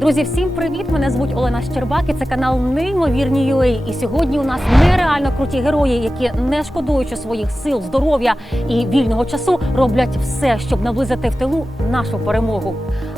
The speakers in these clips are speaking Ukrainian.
Друзі, всім привіт! Мене звуть Олена Щербак і це канал Неймовірні UA. І сьогодні у нас нереально круті герої, які не шкодуючи своїх сил, здоров'я і вільного часу, роблять все, щоб наблизити в тилу нашу перемогу.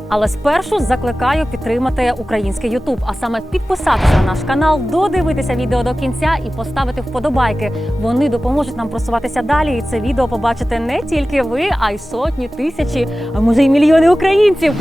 Але спершу закликаю підтримати український Ютуб, а саме підписатися на наш канал, додивитися відео до кінця і поставити вподобайки. Вони допоможуть нам просуватися далі. І це відео побачите не тільки ви, а й сотні тисячі, а може й мільйони українців.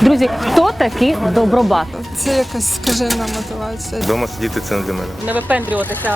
Друзі, хто такий добробат? Це якась скажена мотивація. Дома сидіти це не для мене. Не випендрюватися.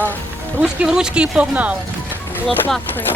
Ручки в ручки і погнали. Лопаткою.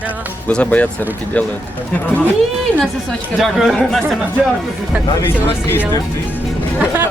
Да. Глаза боятся, руки делают. І на сосочки. Дякую. Настя, дякую.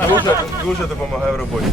Дуже, дуже допомагає в роботі.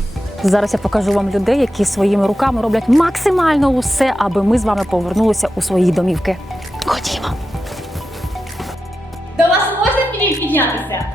Зараз я покажу вам людей, які своїми руками роблять максимально усе, аби ми з вами повернулися у свої домівки. Ходімо. Можна піднятися?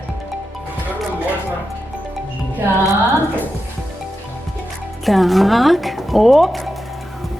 Так. Так. Оп.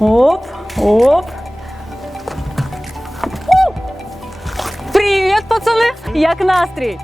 Оп. Оп. У! Привіт, пацани! Як настрій?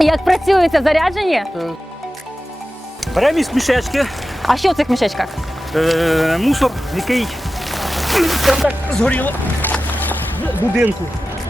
Як працюється? Заряджені? Беремо із мішечки, А що в цих мішечках? е, мусор, який там так згоріло в будинку,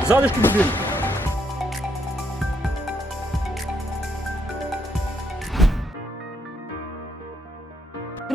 залишки будинку.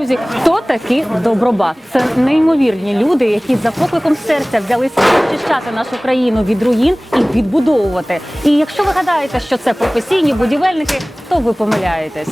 Друзі, хто такі добробат? Це неймовірні люди, які за покликом серця взялися очищати нашу країну від руїн і відбудовувати. І якщо ви гадаєте, що це професійні будівельники, то ви помиляєтесь.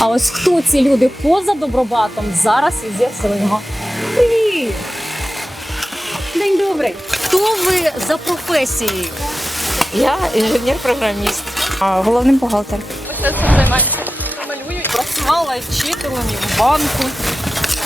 А ось хто ці люди поза добробатом зараз і з'ясуємо. Привіт! День добрий! Хто ви за професією? Я інженер-програміст, а головним бухгалтер. Малюю, працювала і вчителем, і в банку.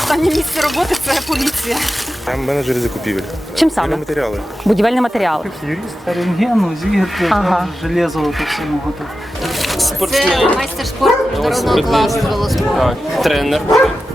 Останнє місце роботи це поліція. Там менеджер закупівель. Чим саме? Матеріали. Будівельні матеріали. Юрист, рентген, УЗІ, Ага. железо, то все можуть. Це майстер спорту міжнародного класу з велоспорту. Так, тренер.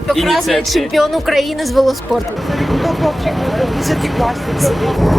Прекрасний чемпіон України з велоспорту.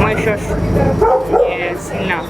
Мы еще ж не сильно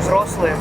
взрослые.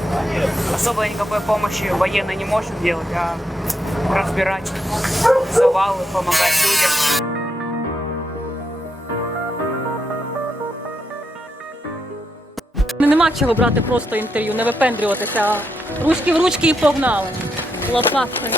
Особо никакой помощи военной не можем делать, а разбирать завалы, помогать людям. Нема чого брати просто інтерв'ю, не випендрюватися. а Ручки в ручки і погнали. Лопаткою.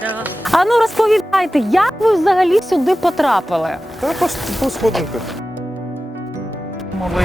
Да. А ну розповідайте, як ви взагалі сюди потрапили? Та по, по сходинках. Мали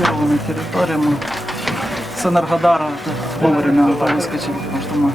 з оккупированной территории, мы с Энергодара это вовремя выскочили, потому что мы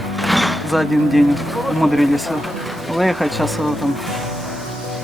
за один день умудрились выехать. Сейчас э, там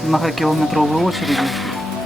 многокилометровые очереди,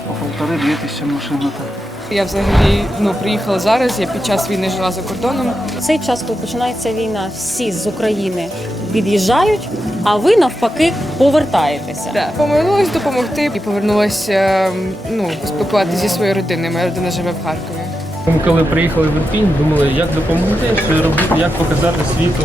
по полторы-две тысячи машин. Это я взагалі ну, приїхала зараз, я під час війни жила за кордоном. Цей час, коли починається війна, всі з України від'їжджають, а ви навпаки повертаєтеся. Да. Повернулась допомогти і повернулася ну, поспілкуватися зі своєю родиною. Моя родина живе в Харкові. Ми коли приїхали в Ірпінь, думали, як допомогти, що робити, як показати світу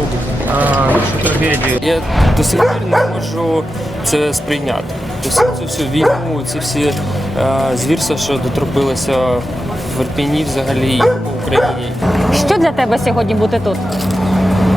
а, нашу трагедію. Я до сих пір не можу це сприйняти. Тобто цю всю війну, ці всі е, звірства, що доторпилися в Ірпіні взагалі і по Україні. Що для тебе сьогодні бути тут?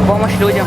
Помощь людям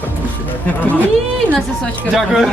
самое главное. І на сосочки. Дякую.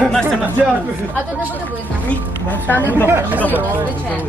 А тут не буде видно. Ні. Та не буде видно, звичайно.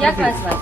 Як вас звати?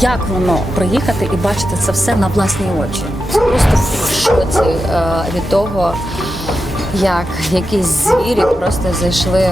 Як воно приїхати і бачити це все на власні очі? Просто в шоці е, від того, як якісь звірі просто зайшли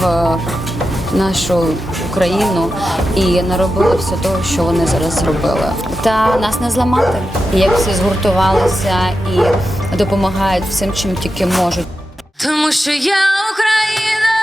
в нашу Україну і наробили все того, що вони зараз зробили. Та нас не зламати. І як всі згуртувалися і допомагають всім, чим тільки можуть. Тому що я Україна,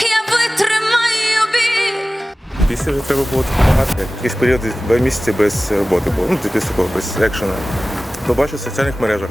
я витримаю біль. Після вже треба було допомагати. Якийсь період два місяці без роботи було. Ну, після такого, без екшена. Побачив в соціальних мережах.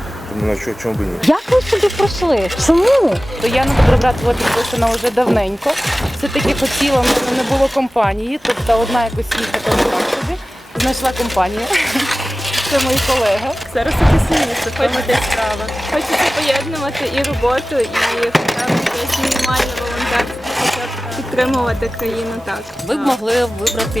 Думаю, ну, чому, чому б і ні. Як ви сюди пройшли? Чому? То я на добробратство підписана вже давненько. Все-таки хотіла, в мене не було компанії, тобто одна якось їхати була сюди, знайшла компанію. це мої колеги. Зараз офіційніше помити справа. Хочеться поєднувати і роботу, і хоча б якесь мінімальне волонтерство, хоча б підтримувати країну так. Ви б могли вибрати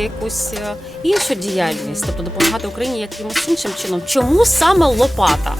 якусь е, іншу діяльність, тобто допомагати Україні якимось іншим чином. Чому саме лопата?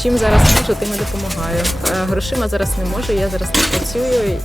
Ну, чим зараз можу, тим і допомагаю. Е, Грошима зараз не можу, я зараз не працюю,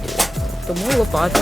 тому лопата.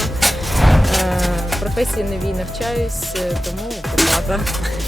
Е, Професії новій навчаюсь, е, тому лопата.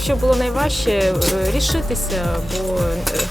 Що було найважче, рішитися, бо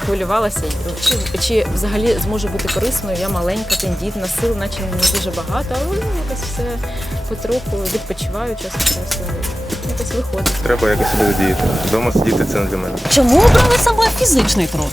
хвилювалася, чи, чи взагалі зможу бути корисною. Я маленька, тендітна, сил, наче не дуже багато, але якось все потроху відпочиваю час часу. Якось виходить. Треба якось себе задіяти. Вдома сидіти це не для мене. Чому обрали саме фізичний труд?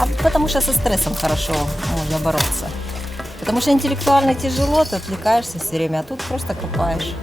А потому что со стрессом хорошо можно бороться. Потому что интеллектуально тяжело, ты отвлекаешься все время, а тут просто копаешь.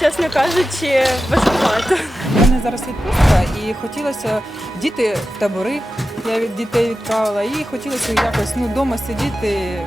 Чесно кажучи, важкувато. У мене зараз відпустка і хотілося діти в табори. Я від дітей відправила і хотілося якось ну вдома сидіти,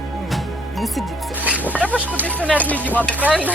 ну, не сидіти. Треба ж кудись енергію дівати, правильно?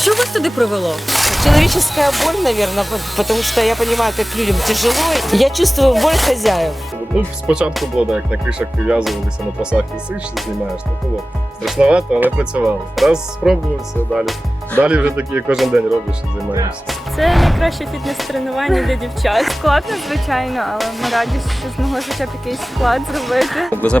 Що вас туди привело? Человеческая боль, наверное, потому что я понимаю, как людям тяжело. Я чувствую боль хозяев. Ну, спочатку було так, як на кришах прив'язувалися на тросах висиш, знімаєш, то було страшновато, але працювало. Раз спробував, все далі. Далі вже такі кожен день робиш і займаємося. Це найкраще фітнес-тренування для дівчат. Складно, звичайно, але ми раді, що змогли хоча б якийсь вклад зробити. Глаза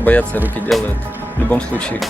боятся, руки делают. В любом случае,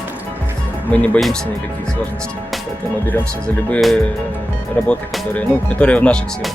мы не боимся никаких сложностей. Поэтому беремся за любые э, работы, которые, ну, которые в наших силах.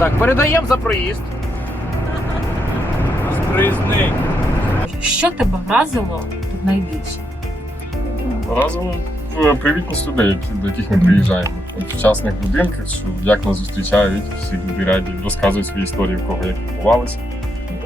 Так, передаємо за проїзд. Проїзний. Що тебе вразило тут найбільше? Разом в привітність людей, до яких ми приїжджаємо. От в частних будинках, що як нас зустрічають, всі люди раді, розказують свої історії, в кого як відбувалося.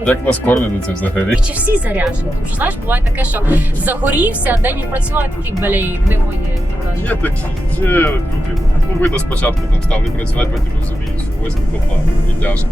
Як нас кормлять це взагалі. Чи всі заряджені? Тому що знаєш, буває таке, що загорівся, день відпрацював, такий блін, не моє Є такі, є люди. Ну, видно, спочатку там стали працювати, потім розуміють, що ось не попав і тяжко.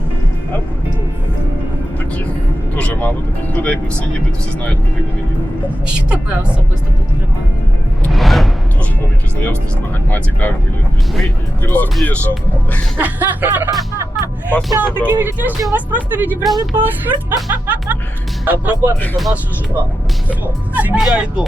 А ну, таких дуже мало таких людей, бо всі їдуть, всі знають, куди вони їдуть. Що тебе особисто тут тримає? Мене дуже велике знайомство з багатьма цікавими людьми, і ти розумієш, Паспорт Так, таке забрали. відчуття, що у вас просто відібрали паспорт. Обрабатывает это наша жена. Все, семья и дом.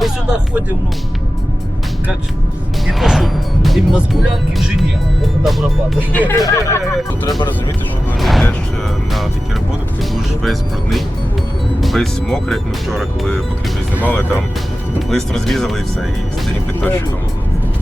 Мы сюда ходим, ну, как не то, що именно с гулянки жене. Это обрабатывать. Тут треба розуміти, що коли ти йдеш е, на такі роботи, ти будеш весь брудний, весь мокрий, як ми вчора, коли потрібно знімали, там лист розрізали і все, і з цим.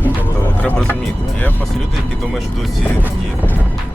Тобто треба розуміти. Є просто люди, які думають, що тут всі такі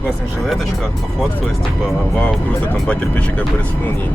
в класних жилеточках, пофоткались, типу, вау, круто, там два кирпичика пересунули.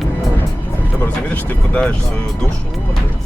Треба розуміти, що ти вкладаєш свою душу,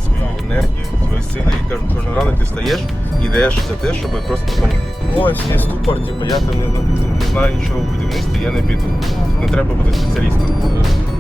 свою енергію, свої сили, і кожен, кожен ранок ти встаєш і йдеш за те, щоб просто допомогти. Ось є ступор, типу, я там не, не знаю нічого в будівництві, я не піду. Тут не треба бути спеціалістом.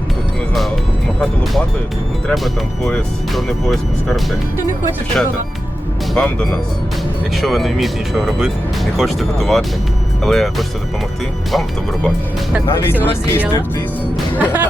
Тут не знаю, махати лопатою, тут не треба там пояс, чорний пояс з карате. Ти не хочеш Дівчата, вам до нас. Якщо ви не вмієте нічого робити, не хочете готувати, але хочете допомогти, вам в роботі. Навіть всім морський стриптиз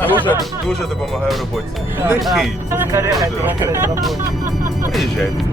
дуже, дуже допомагає в роботі. Легкий. Приїжджайте.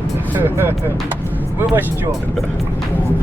Мы вас ждем.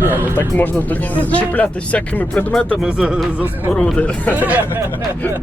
Ну, так можна тоді зачіпляти всякими предметами за, за споруди.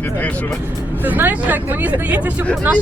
Підвішувати. Ти знаєш, так мені здається, що наш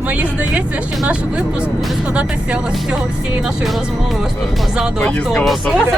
мені здається, що наш випуск буде складатися ось з цього з цієї нашої розмови ось тут позаду Поїздка в автобусу. автобусі.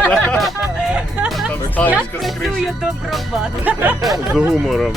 Там Як ставочка з криші. працює добробат? З гумором.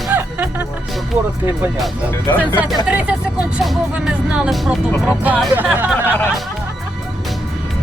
Все коротко и понятно. Сенсація 30 секунд, чого ви не знали про добробат.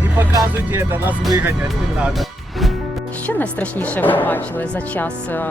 Не показывайте это, нас выгонят, не надо. Що найстрашніше ви бачили за час, е,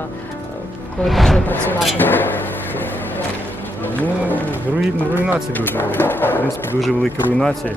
коли почали працювати? Ну, руйнації дуже великі. В принципі, дуже великі руйнації.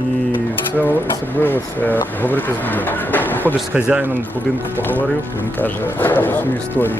І все особливо це говорити з людьми. Приходиш з хазяїном з будинку, поговорив, він каже, каже свою історію.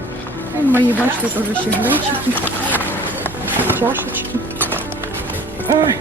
Мої, бачите, теж ще глечики, чашечки. Ой,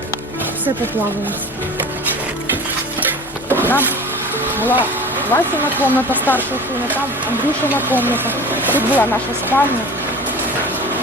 все поплавилось. Там була Васіна комната старшого сина, там Андрюшина комната. Тут була наша спальня.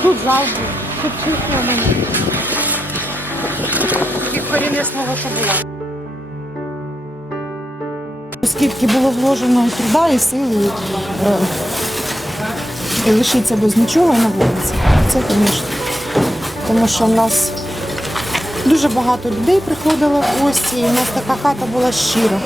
Тут був, тут чисто мене. І коріння свого, що було. Скільки було вложено і труда, і сили, і, е, лишиться без нічого на вулиці. Це, звісно. Тому що в нас дуже багато людей приходило в гості, і у нас така хата була щира.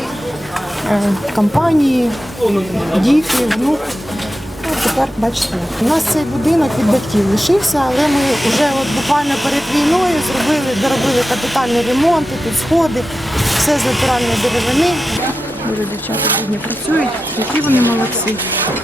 Е, Компанії, діти, внук. Ну, тепер бачите, у нас цей будинок від батьків лишився, але ми вже от буквально перед війною зробили, доробили капітальні ремонти, підсходи, все з натуральної деревини. Дуже дівчата сьогодні працюють, які вони молодці.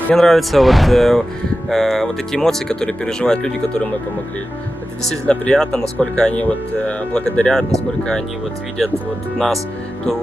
Мне нравятся вот, э, э, вот эти эмоции, которые переживают люди, которым мы помогли. Это действительно приятно, насколько они вот, э, благодарят, насколько они вот, видят вот, в нас ту,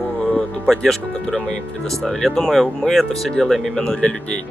ту поддержку, которую мы им предоставили. Я думаю, мы это все делаем именно для людей.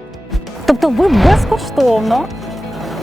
Тобто ви безкоштовно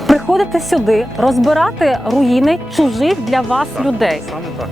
приходите сюди розбирати руїни чужих для вас людей. Саме так.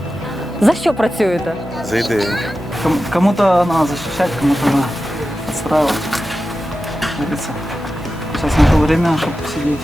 За що працюєте? За ідею. Ком- Кому-то надо защищать, кому-то надо отстраивать. Сейчас не то время, чтобы сидеть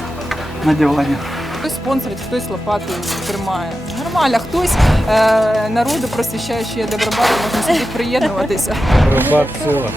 на диване. Хтось спонсорить, хтось лопатою тримає. Нормально, хтось е, народу просвіщає, що є добробати, можна сюди приєднуватися. Робат сила.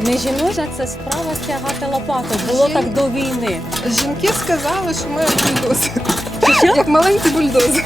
Не жіноча це справа стягати лопату. Було так до війни. Жінки сказали, що ми бульдозер. Як маленький бульдозер.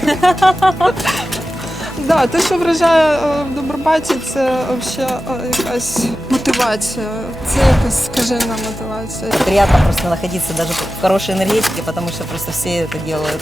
Да, те, що вражає е, в Добробаті, це взагалі якась мотивація. Це якась скажена мотивація. Приятно просто находиться даже в хорошей энергетике, потому что просто все это делают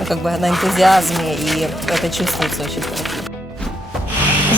ну, как бы на энтузиазме, и это чувствуется очень хорошо.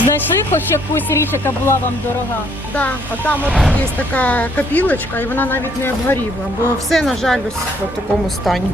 Знайшли хоч якусь річ, яка була вам дорога. Да, а там от є така копілочка, і вона навіть не обгоріла, бо все, на жаль, ось в такому стані.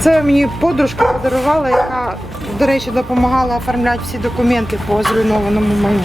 Це мені подружка подарувала, яка, до речі, допомагала оформляти всі документи по зруйнованому майну.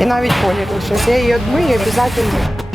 І навіть колір щось. Я її одмию обов'язково.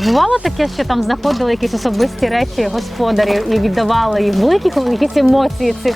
Бувало таке, що там знаходили якісь особисті речі господарів і віддавали їх великі якісь емоції цих.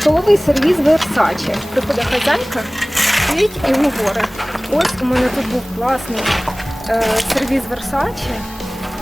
Столовий сервіз Versace. Приходить хазяйка, стоїть і говорить. Ось у мене тут був класний е, сервіз Versace.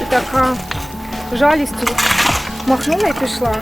І така жалістю махнула і пішла.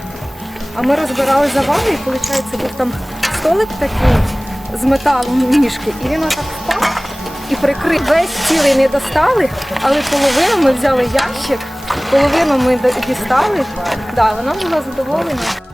А ми розбирали завали, і виходить, був там столик такий з металом ніжки, і він отак впав і прикрив. Весь цілий не достали, але половину ми взяли ящик, половину ми дістали. Да, вона була задоволена.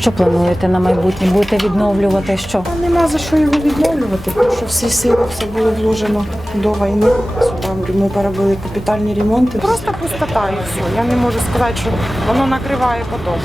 Що плануєте на майбутнє? Будете відновлювати що? Та Нема за що його відновлювати, тому що всі сили все було вложено до війни. Сюди ми перебили капітальні ремонти. Просто пустота і все. Я не можу сказати, що воно накриває потом.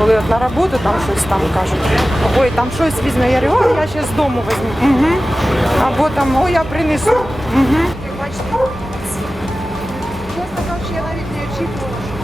Коли от на роботу там щось там кажуть, ой, там щось візьме, я говорю, «О, я ще з дому візьму. Угу. Або там, ой, я принесу. Угу. Бачите, чесно кажучи, я навіть не очікувала, що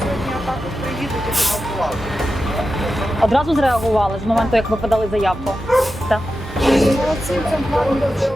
сьогодні отак от приїдуть і допомагати. Одразу зреагували з моменту, як ви подали заявку. Так.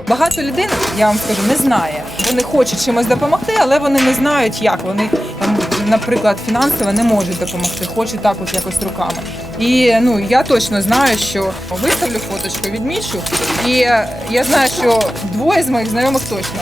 Багато людей, я вам скажу, не знає. Вони хочуть чимось допомогти, але вони не знають, як. Вони, там, наприклад, фінансово не можуть допомогти, хочуть так от якось руками. І ну, я точно знаю, що виставлю фоточку, відмічу. І я знаю, що двоє з моїх знайомих точно.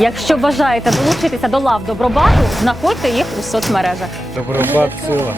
Якщо бажаєте долучитися до лав Добробату, знаходьте їх у соцмережах. Добробат сила.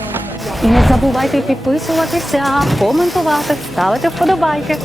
І не забувайте підписуватися, коментувати, ставити вподобайки.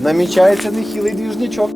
Намічається нехилий двіжничок.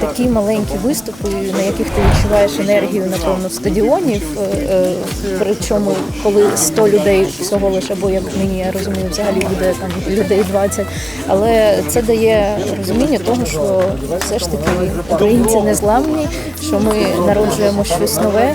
Такі маленькі виступи, на яких ти відчуваєш енергію, напевно, стадіонів. е, е, Причому, коли 100 людей всього лише, бо як нині я розумію, взагалі буде там людей 20. Але це дає розуміння того, що все ж таки українці незламні, що ми народжуємо щось нове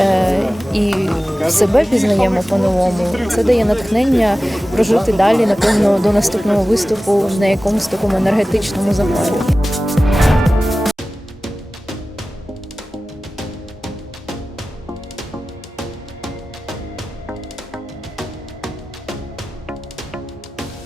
е, і себе пізнаємо по-новому. Це дає натхнення прожити далі, напевно, до наступного виступу на якомусь такому енергетичному запалі.